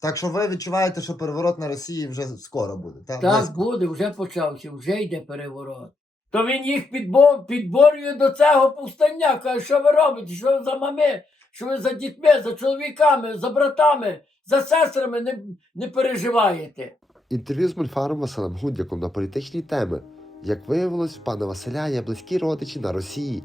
Так що ви відчуваєте, що переворот на Росії вже скоро буде. Так, Так Близько. буде, вже почався, вже йде переворот. То він їх підбо- підборює до цього повстання. Каже, що ви робите? Що ви за мами? Що ви за дітьми, за чоловіками, за братами, за сестрами не, не переживаєте. Інтерв'ю з мульфаром Василем Гундяком на політичні теми. Як виявилось, в пана Василя є близькі родичі на Росії,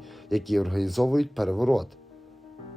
які організовують переворот.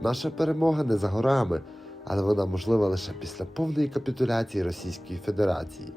Наша перемога не за горами, але вона можлива лише після повної капітуляції Російської Федерації,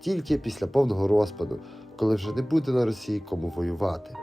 тільки після повного розпаду, коли вже не буде на Росії кому воювати.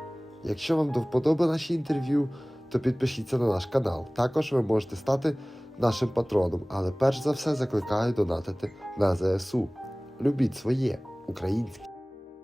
Якщо вам до вподоби наші інтерв'ю, то підпишіться на наш канал. Також ви можете стати нашим патроном, але перш за все закликаю донатити на ЗСУ. Любіть своє українське.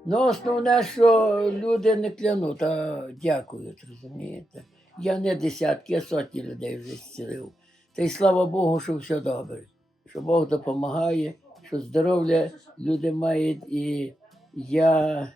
Ну, основне, що люди не клянуть, а дякують, розумієте? Я не десятки, а сотні людей вже зцілив. Та й слава Богу, що все добре, що Бог допомагає, що здоров'я люди мають, і я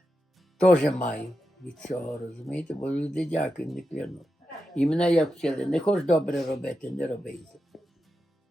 теж маю від цього, розумієте? Бо люди дякують, не клянуть. І мене як вчили, не хочеш добре робити, не роби.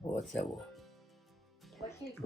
Оце во.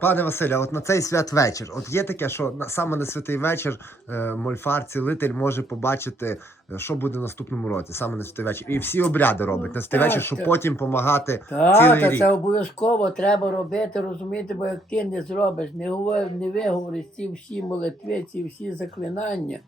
Пане Василе, от на цей святвечір, от є таке, що на, саме на святий вечір е, мольфар, цілитель може побачити, е, що буде в наступному році, саме на святий вечір. І всі обряди робить на святий Так, вечір, щоб так. потім допомагати Так, цілий та рік. це обов'язково треба робити, розумієте, бо як ти не зробиш, не говориш, не виговориш ці всі молитви, ці всі заклинання,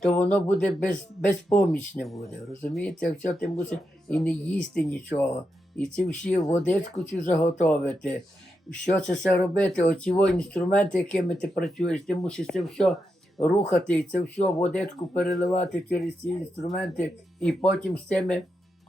то воно буде без, безпомічне буде. Розумієте, все ти мусиш і не їсти нічого, і ці всі водичку цю заготовити. Що це все робити? Оці інструменти, якими ти працюєш, ти мусиш це все рухати, і це все водичку переливати через ці інструменти, і потім з цими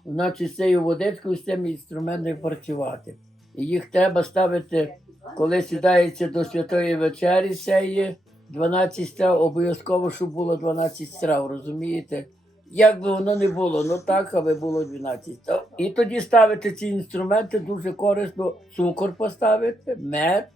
значить, з цією водичкою, з цими інструментами працювати. І їх треба ставити, коли сідається до святої вечері, це 12 страв, обов'язково, щоб було 12 страв, розумієте? Як би воно не було, ну так, аби було 12 страв. І тоді ставити ці інструменти дуже корисно, цукор поставити, мед,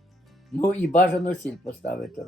ну і бажано сіль поставити.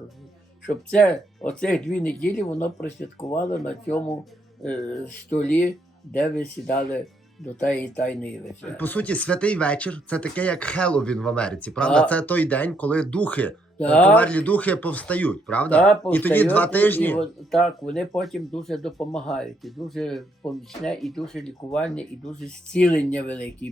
Щоб це, оцих дві неділі воно просвяткувало на цьому е, столі, де ви сідали до тієї тайної вечері. По суті, святий вечір це таке, як Хеллоуін в Америці, правда? Так. Це той день, коли духи. Померлі духи повстають, правда? Так, і тоді два тижні. і так, вони потім дуже допомагають. І дуже помічне, і дуже лікування, і дуже зцілення велике, і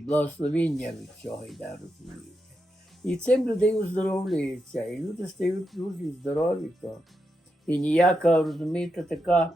благословіння від цього йде, розумієте. І цим людей оздоровлюється, і люди стають дуже здорові. То. І ніяка, розумієте, така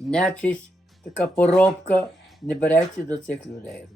нечисть, така поробка не береться до цих людей.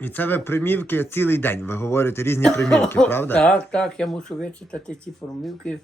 І це ви примівки цілий день. Ви говорите різні примівки, правда? Так, так, я мушу вичитати ці промівки.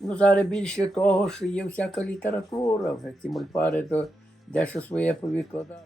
Ну, зараз більше того, що є всяка література, вже ці мульфари то дещо своє повікладали.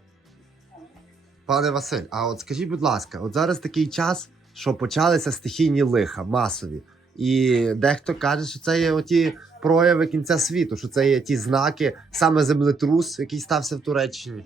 Пане Василь, а от скажіть, будь ласка, от зараз такий час, що почалися стихійні лиха, масові. І дехто каже, що це є оті прояви кінця світу, що це є ті знаки, саме землетрус, який стався в Туреччині.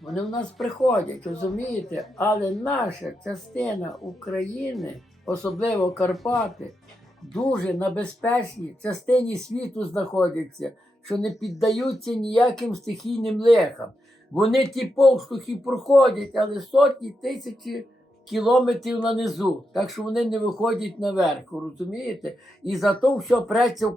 Вони в нас приходять, розумієте? Але наша частина України, особливо Карпати, дуже на безпечній частині світу знаходяться, що не піддаються ніяким стихійним лихам. Вони ті повштухи проходять, але сотні тисячі кілометрів на низу. Так що вони не виходять наверх, розумієте? І зато все преться в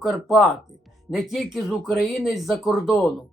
Карпати, не тільки з України, а з-за кордону.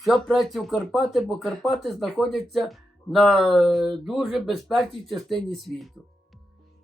Все працю Карпати, бо Карпати знаходяться на е, дуже безпечній частині світу.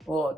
От.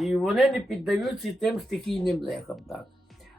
І вони не піддаються тим стихійним лихам. Так.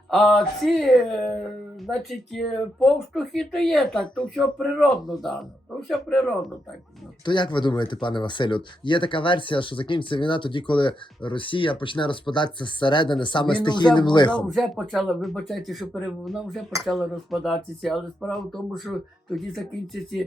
А ці, е, значить, е, повштухи то є так, то все природно дано. То все природно так. ну. То як ви думаєте, пане Василю? От є така версія, що закінчиться війна тоді, коли Росія почне розпадатися зсередини саме Він стихійним вже, лихом. Вона вже почала, вибачайте, що пере... вона вже почала розпадатися, але справа в тому, що тоді закінчиться,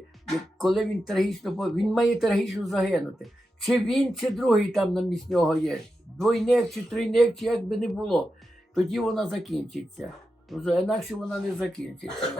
коли він трагічно він має трагічно загинути. Чи він, чи другий там на місць нього є. Двойник чи тройник, чи як би не було. Тоді вона закінчиться. Вже Інакше вона не закінчиться.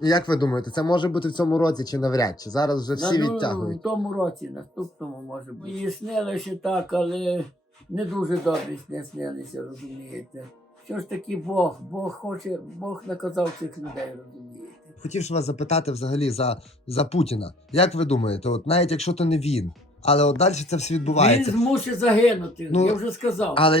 Як ви думаєте, це може бути в цьому році чи навряд чи? Зараз вже всі На, ну, відтягують. В тому році, наступному може бути. І снилося так, але не дуже добре сни снилися, розумієте. Що ж таки Бог? Бог хоче, Бог наказав цих людей, розумієте. Хотів ж вас запитати взагалі за, за Путіна. Як ви думаєте, от навіть якщо то не він, Але от далі це все Він відбувається. змусить загинути, Ну, я вже сказав. Але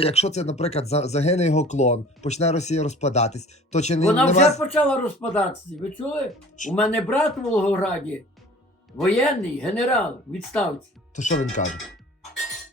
якщо це, наприклад, за- загине його клон, почне Росія розпадатись, то чи не Вона нема... вже почала розпадатися. Ви чули? У мене брат в Волгограді, воєнний генерал, відставці. то що він каже?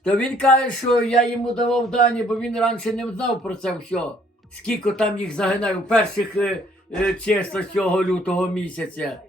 То він каже, що я йому давав дані, бо він раніше не знав про це все. Скільки там їх загинає в перших е, е, числах цього лютого місяця.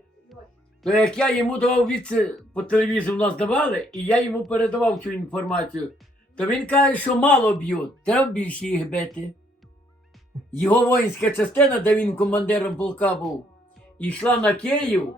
То як я йому давав від це- по телевізору нас давали, і я йому передавав цю інформацію, то він каже, що мало б'ють, треба більше їх бити. Його воїнська частина, де він командиром полка був, йшла на Київ,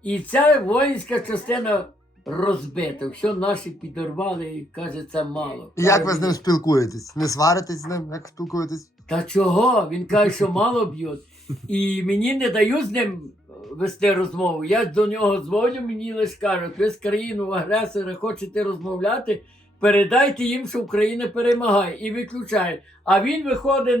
і ця воїнська частина розбита. Все наші підорвали і каже, це мало. І як ви з ним спілкуєтесь? Не сваритесь з ним? Як спілкуєтесь? Та чого? Він каже, що мало б'ють. І мені не дають з ним вести розмову. Я до нього дзвоню, мені лише кажуть, ви з країну агресора хочете розмовляти, передайте їм, що Україна перемагає і виключає. А він виходить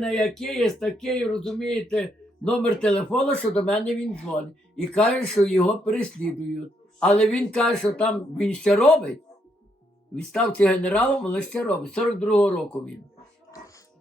на якийсь такий, розумієте, номер телефону, що до мене він дзвонить. І каже, що його переслідують. Але він каже, що там він ще робить. Відставці генералом, але ще робить. 42-го року він.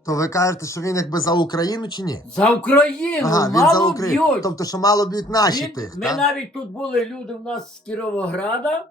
То ви кажете, що він якби за Україну чи ні? За Україну Ага, він за мало Україну. б'ють. Тобто, що мало б'ють наші Він- тих, ми так? навіть тут були люди в нас з Кіровограда,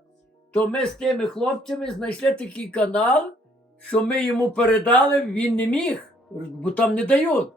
то ми з тими хлопцями знайшли такий канал, що ми йому передали, він не міг, бо там не дають.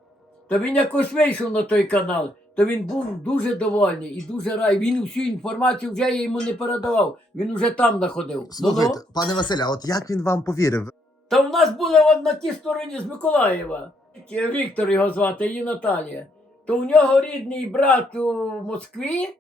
То він якось вийшов на той канал, то він був дуже довольний і дуже рай. Він всю інформацію вже я йому не передавав. Він вже там знаходив. Слухайте, пане Василе, а от як він вам повірив? Та в нас були от на тій стороні з Миколаєва. Віктор його звати, її Наталія. То у нього рідний брат у Москві,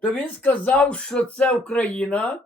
то він сказав, що це Україна.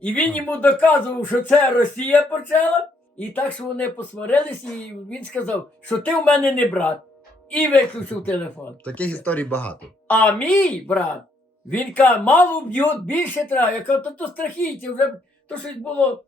І він йому доказував, що це Росія почала. І так, що вони посварились, і він сказав, що ти в мене не брат. І виключив телефон. Таких історій багато. А мій брат, він каже, мало б'ють, більше треба. Я кажу, то, то страхіття, вже то щось було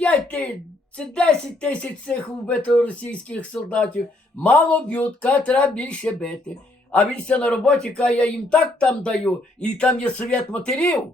5 тисяч, це 10 тисяч цих вбито російських солдатів. Мало б'ють, треба більше бити. А він ще на роботі каже, я їм так там даю, і там є совєт матерів.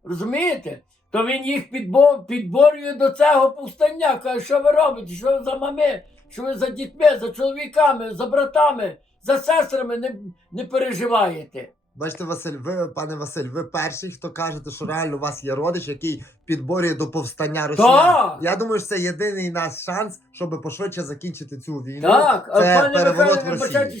Розумієте? То він їх підбо, підборює до цього повстання. Каже, що ви робите? Що ви за мами? Що ви за дітьми, за чоловіками, за братами, за сестрами не, не переживаєте. Бачите, Василь, ви, пане Василь, ви перший, хто кажете, що реально у вас є родич, який підборює до повстання. Так. Я думаю, що це єдиний наш шанс, щоб пошвидше закінчити цю війну. Так, а це пане переворот Михайло, в вибачайте, Росії.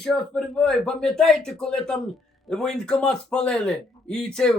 що вас перебуваю. Пам'ятаєте, коли там воєнкомат спалили і це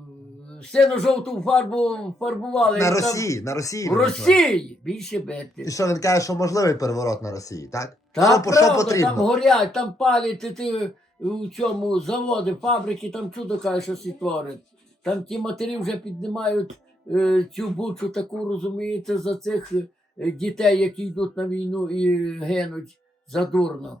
сину жовту фарбу фарбували? На і там- Росії, на Росії. В. Росії більше бити. І що він каже, що можливий переворот на Росії, так? Та що, правда, що потрібно? там горять, там палять ти, ти, у цьому заводи, фабрики, там чудо каже, що всі творять. Там ті матері вже піднімають е, цю бучу таку, розумієте, за цих е, дітей, які йдуть на війну і гинуть задурно.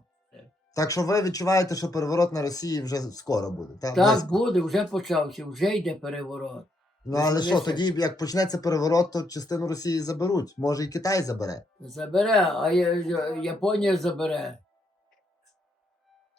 Так що ви відчуваєте, що переворот на Росії вже скоро буде, так? Так Близько. буде, вже почався, вже йде переворот. Ну але що, Лише- тоді, як почнеться переворот, то частину Росії заберуть. Може і Китай забере. Забере, а Я- Я- Японія забере.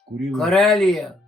Курили. Карелія,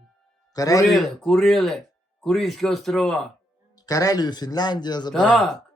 Карелію, Курили, Курили, Курильські острова. Карелію, Фінляндія забере. Так.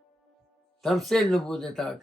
Там сильно буде так.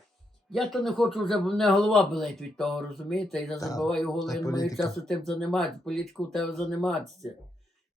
Я то не хочу вже, бо мене голова болить від того, розумієте? І я Так, забиваю голову, та я не маю політика. часу тим займатися, політику треба займатися.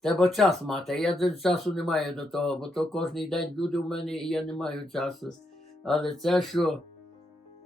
Треба час мати, я до- часу не маю до того, бо то кожен день люди в мене і я не маю часу. Але це, що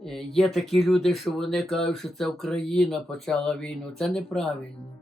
е, є такі люди, що вони кажуть, що це Україна почала війну, це неправильно.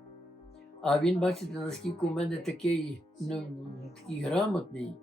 А він, бачите, наскільки у мене такий, ну, такий грамотний,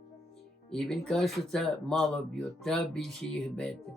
і він каже, що це мало б'ють, треба більше їх бити.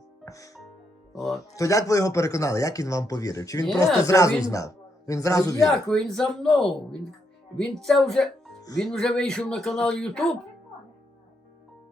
От. То як ви його переконали? Як він вам повірив? Чи він Ні, просто зразу він- знав? Він зразу вірив. як він за мною? Він, він це вже. Він вже вийшов на канал YouTube.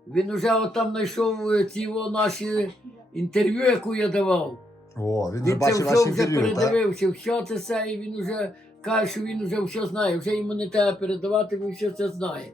Він вже от там знайшов е, ці наші інтерв'ю, яку я давав. О, він вже Він це бачив все ваші вже інтерв'ю, так? передивився, все це і він вже каже, що він вже все знає, вже йому не треба передавати, він все це знає.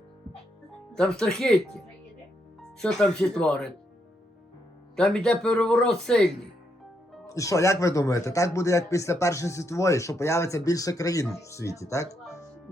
Там страхіття. Що там ще творить? Там іде переворот сильний. І що, як ви думаєте, так буде, як після Першої світової, що появиться більше країн в світі, так?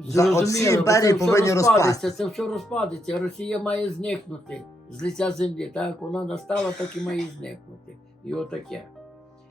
За- от всі імперії повинні розпадеться. Це все розпадеться, Росія має зникнути. з лиця землі. Так вона настала, так і має зникнути. І отаке.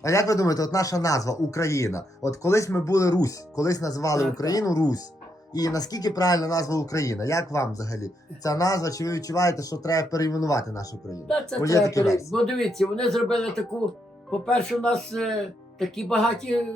А як ви думаєте, от наша назва Україна? От колись ми були Русь, колись називали Так, Україну Русь. І наскільки правильна назва Україна? Як вам взагалі ця назва? Чи ви відчуваєте, що треба перейменувати нашу країну? Та це Бо є треба пере... версії. Бо дивіться, вони зробили таку. По-перше, у нас е, такі багаті е,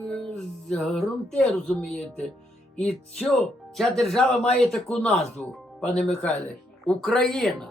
з- ґрунти, розумієте. І цю, ця держава має таку назву, пане Михайле, Україна.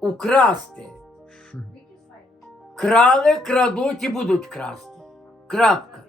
Украсти. Крали, крадуть і будуть красти. Крапка.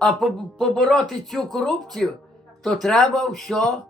А побороти цю корупцію, то треба все.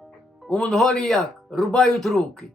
У Монголії як? Рубають руки.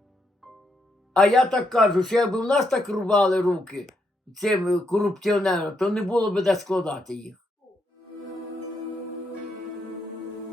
А я так кажу, що якби в нас так рубали руки цим корупціонерам, то не було б де складати їх.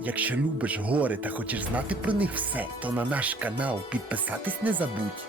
Якщо любиш гори та хочеш знати про них все, то на наш канал підписатись не забудь.